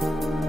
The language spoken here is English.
Bye.